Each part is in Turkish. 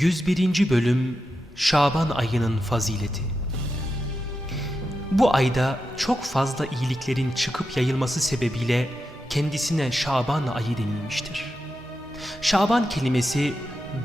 101. Bölüm Şaban ayının fazileti Bu ayda çok fazla iyiliklerin çıkıp yayılması sebebiyle kendisine Şaban ayı denilmiştir. Şaban kelimesi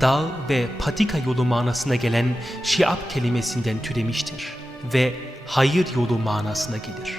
dağ ve patika yolu manasına gelen şiab kelimesinden türemiştir ve hayır yolu manasına gelir.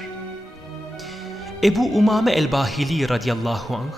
Ebu Umame el-Bahili radıyallahu anh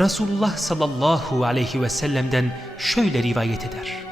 Resulullah sallallahu aleyhi ve sellem'den şöyle rivayet eder.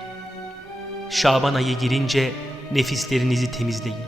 Şaban ayı girince nefislerinizi temizleyin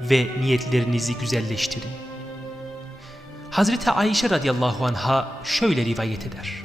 ve niyetlerinizi güzelleştirin. Hazreti Ayşe radıyallahu anha şöyle rivayet eder.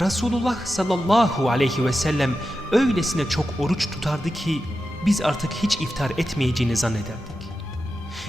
Resulullah sallallahu aleyhi ve sellem öylesine çok oruç tutardı ki biz artık hiç iftar etmeyeceğini zannederdik.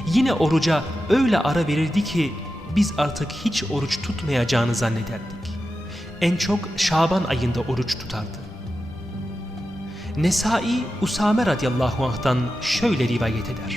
Yine oruca öyle ara verirdi ki biz artık hiç oruç tutmayacağını zannederdik. En çok Şaban ayında oruç tutardı. Nesai Usame radıyallahu anh'tan şöyle rivayet eder.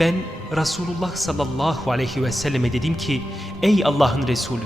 Ben Resulullah sallallahu aleyhi ve selleme dedim ki ey Allah'ın Resulü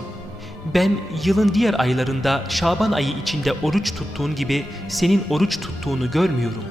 ben yılın diğer aylarında Şaban ayı içinde oruç tuttuğun gibi senin oruç tuttuğunu görmüyorum.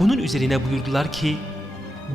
Bunun üzerine buyurdular ki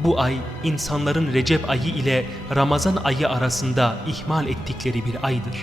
bu ay insanların Recep ayı ile Ramazan ayı arasında ihmal ettikleri bir aydır.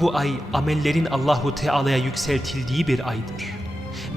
Bu ay amellerin Allahu Teala'ya yükseltildiği bir aydır.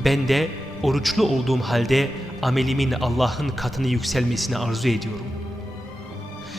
Ben de oruçlu olduğum halde amelimin Allah'ın katını yükselmesini arzu ediyorum.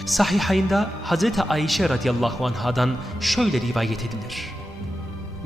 Sahihayında Hazreti Ayşe radıyallahu anhadan şöyle rivayet edilir.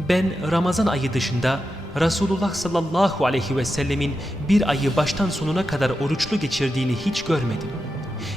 Ben Ramazan ayı dışında Resulullah sallallahu aleyhi ve sellemin bir ayı baştan sonuna kadar oruçlu geçirdiğini hiç görmedim.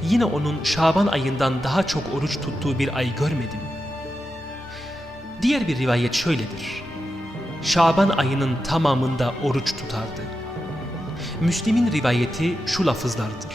Yine onun Şaban ayından daha çok oruç tuttuğu bir ay görmedim. Diğer bir rivayet şöyledir. Şaban ayının tamamında oruç tutardı. Müslim'in rivayeti şu lafızlardır.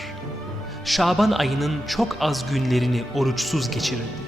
Şaban ayının çok az günlerini oruçsuz geçirirdi.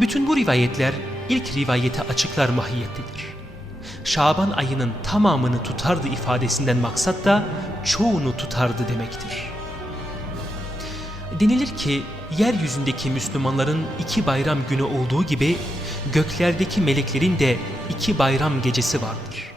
Bütün bu rivayetler ilk rivayeti açıklar mahiyettedir. Şaban ayının tamamını tutardı ifadesinden maksat da çoğunu tutardı demektir. Denilir ki yeryüzündeki Müslümanların iki bayram günü olduğu gibi göklerdeki meleklerin de iki bayram gecesi vardır.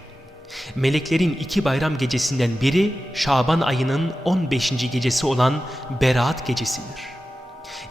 Meleklerin iki bayram gecesinden biri Şaban ayının 15. gecesi olan Berat gecesidir.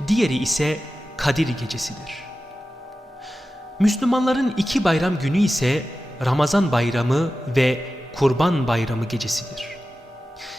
Diğeri ise Kadir gecesidir. Müslümanların iki bayram günü ise Ramazan bayramı ve Kurban bayramı gecesidir.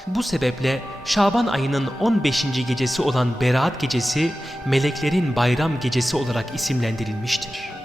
Bu sebeple Şaban ayının 15. gecesi olan Berat gecesi meleklerin bayram gecesi olarak isimlendirilmiştir.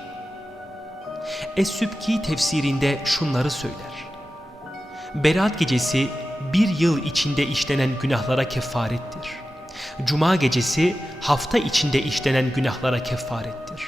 Es-Sübki tefsirinde şunları söyler. Berat gecesi bir yıl içinde işlenen günahlara kefarettir. Cuma gecesi hafta içinde işlenen günahlara kefarettir.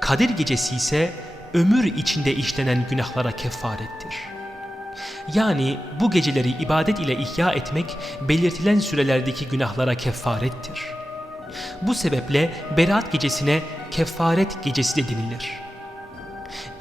Kadir gecesi ise ömür içinde işlenen günahlara kefarettir. Yani bu geceleri ibadet ile ihya etmek belirtilen sürelerdeki günahlara kefarettir. Bu sebeple Berat gecesine kefaret gecesi de denilir.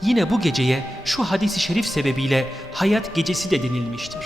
Yine bu geceye şu hadisi şerif sebebiyle hayat gecesi de denilmiştir.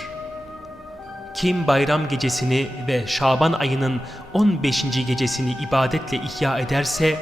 Kim bayram gecesini ve Şaban ayının 15. gecesini ibadetle ihya ederse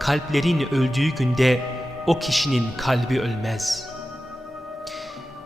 kalplerin öldüğü günde o kişinin kalbi ölmez.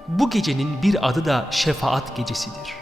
Bu gecenin bir adı da şefaat gecesidir.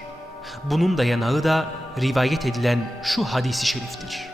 Bunun dayanağı da rivayet edilen şu hadisi şeriftir.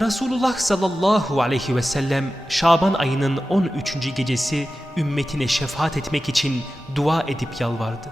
Resulullah sallallahu aleyhi ve sellem Şaban ayının 13. gecesi ümmetine şefaat etmek için dua edip yalvardı.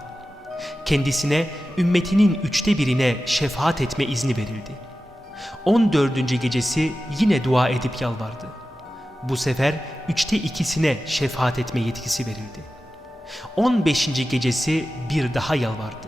Kendisine ümmetinin üçte birine şefaat etme izni verildi. 14. gecesi yine dua edip yalvardı. Bu sefer üçte ikisine şefaat etme yetkisi verildi. 15. gecesi bir daha yalvardı.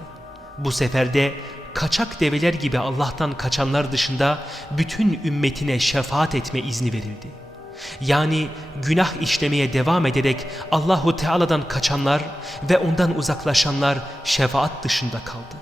Bu sefer de kaçak develer gibi Allah'tan kaçanlar dışında bütün ümmetine şefaat etme izni verildi. Yani günah işlemeye devam ederek Allahu Teala'dan kaçanlar ve ondan uzaklaşanlar şefaat dışında kaldı.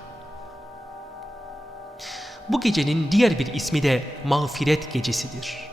Bu gecenin diğer bir ismi de mağfiret gecesidir.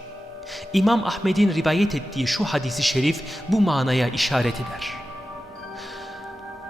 İmam Ahmed'in rivayet ettiği şu hadisi şerif bu manaya işaret eder.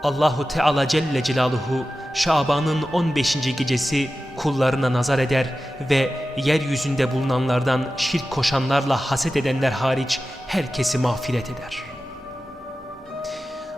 Allahu Teala Celle Celaluhu Şaban'ın 15. gecesi kullarına nazar eder ve yeryüzünde bulunanlardan şirk koşanlarla haset edenler hariç herkesi mağfiret eder.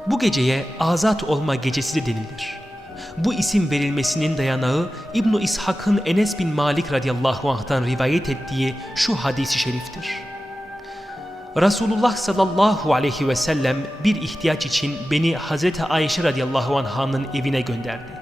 Bu geceye azat olma gecesi de denilir. Bu isim verilmesinin dayanağı İbn İshak'ın Enes bin Malik radıyallahu anh'tan rivayet ettiği şu hadisi şeriftir. Resulullah sallallahu aleyhi ve sellem bir ihtiyaç için beni Hazreti Ayşe radıyallahu anh'ın evine gönderdi.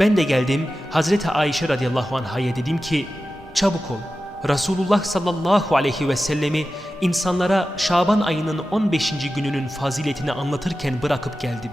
Ben de geldim Hazreti Ayşe radıyallahu anh'a dedim ki çabuk ol. Resulullah sallallahu aleyhi ve sellemi insanlara Şaban ayının 15. gününün faziletini anlatırken bırakıp geldim.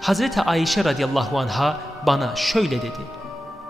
Hazreti Ayşe radıyallahu anha bana şöyle dedi.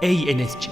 Ey Enescik!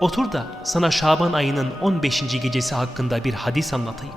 Otur da sana Şaban ayının 15. gecesi hakkında bir hadis anlatayım.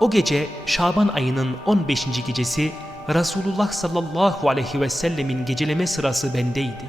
O gece Şaban ayının 15. gecesi Resulullah sallallahu aleyhi ve sellemin geceleme sırası bendeydi.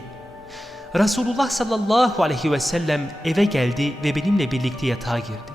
Resulullah sallallahu aleyhi ve sellem eve geldi ve benimle birlikte yatağa girdi.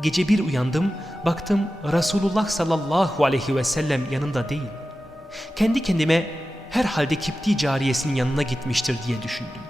Gece bir uyandım, baktım Resulullah sallallahu aleyhi ve sellem yanında değil. Kendi kendime herhalde kipti cariyesinin yanına gitmiştir diye düşündüm.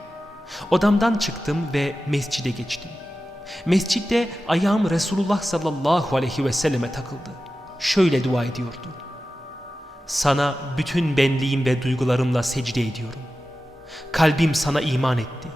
Odamdan çıktım ve mescide geçtim. Mescitte ayağım Resulullah sallallahu aleyhi ve selleme takıldı. Şöyle dua ediyordu. Sana bütün benliğim ve duygularımla secde ediyorum. Kalbim sana iman etti.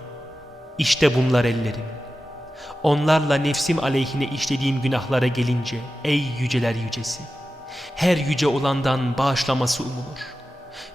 İşte bunlar ellerim. Onlarla nefsim aleyhine işlediğim günahlara gelince ey yüceler yücesi. Her yüce olandan bağışlaması umulur.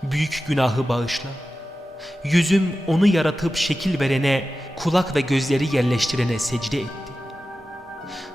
Büyük günahı bağışla. Yüzüm onu yaratıp şekil verene, kulak ve gözleri yerleştirene secde etti.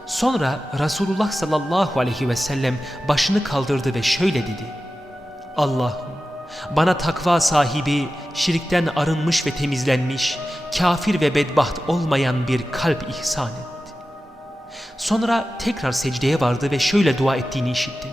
Sonra Resulullah sallallahu aleyhi ve sellem başını kaldırdı ve şöyle dedi. Allah'ım bana takva sahibi, şirkten arınmış ve temizlenmiş, kafir ve bedbaht olmayan bir kalp ihsan et. Sonra tekrar secdeye vardı ve şöyle dua ettiğini işittim.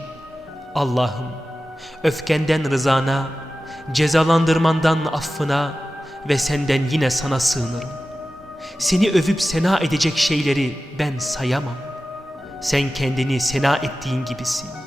Allah'ım öfkenden rızana, cezalandırmandan affına ve senden yine sana sığınırım. Seni övüp sena edecek şeyleri ben sayamam. Sen kendini sena ettiğin gibisin.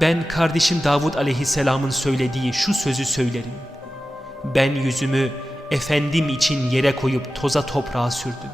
Ben kardeşim Davud aleyhisselamın söylediği şu sözü söylerim. Ben yüzümü efendim için yere koyup toza toprağa sürdüm.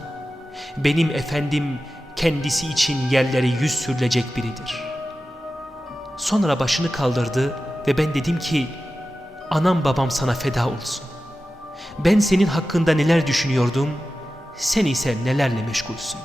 Benim efendim kendisi için yerlere yüz sürülecek biridir. Sonra başını kaldırdı ve ben dedim ki anam babam sana feda olsun. Ben senin hakkında neler düşünüyordum, sen ise nelerle meşgulsün.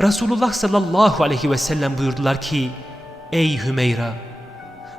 Resulullah sallallahu aleyhi ve sellem buyurdular ki Ey Hümeyra!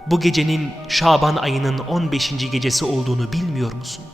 Bu gecenin Şaban ayının 15. gecesi olduğunu bilmiyor musun?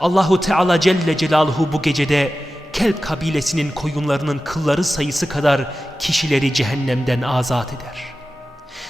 Allahu Teala Celle Celaluhu bu gecede Kelp kabilesinin koyunlarının kılları sayısı kadar kişileri cehennemden azat eder.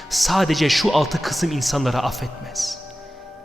Sadece şu altı kısım insanlara affetmez.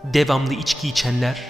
Devamlı içki içenler,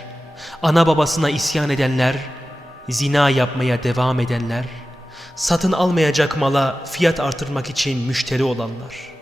ana babasına isyan edenler, zina yapmaya devam edenler, satın almayacak mala fiyat artırmak için müşteri olanlar,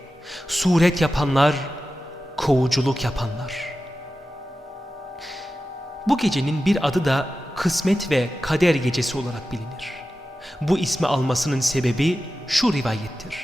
suret yapanlar, kovuculuk yapanlar. Bu gecenin bir adı da kısmet ve kader gecesi olarak bilinir. Bu ismi almasının sebebi şu rivayettir.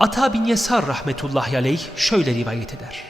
Ata bin Yesar rahmetullahi aleyh şöyle rivayet eder.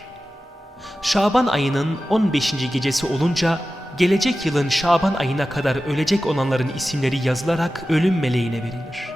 Şaban ayının 15. gecesi olunca gelecek yılın Şaban ayına kadar ölecek olanların isimleri yazılarak ölüm meleğine verilir.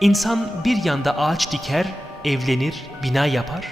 İnsan bir yanda ağaç diker, evlenir, bina yapar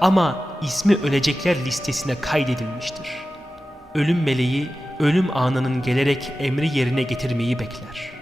ama ismi ölecekler listesine kaydedilmiştir. Ölüm meleği ölüm anının gelerek emri yerine getirmeyi bekler.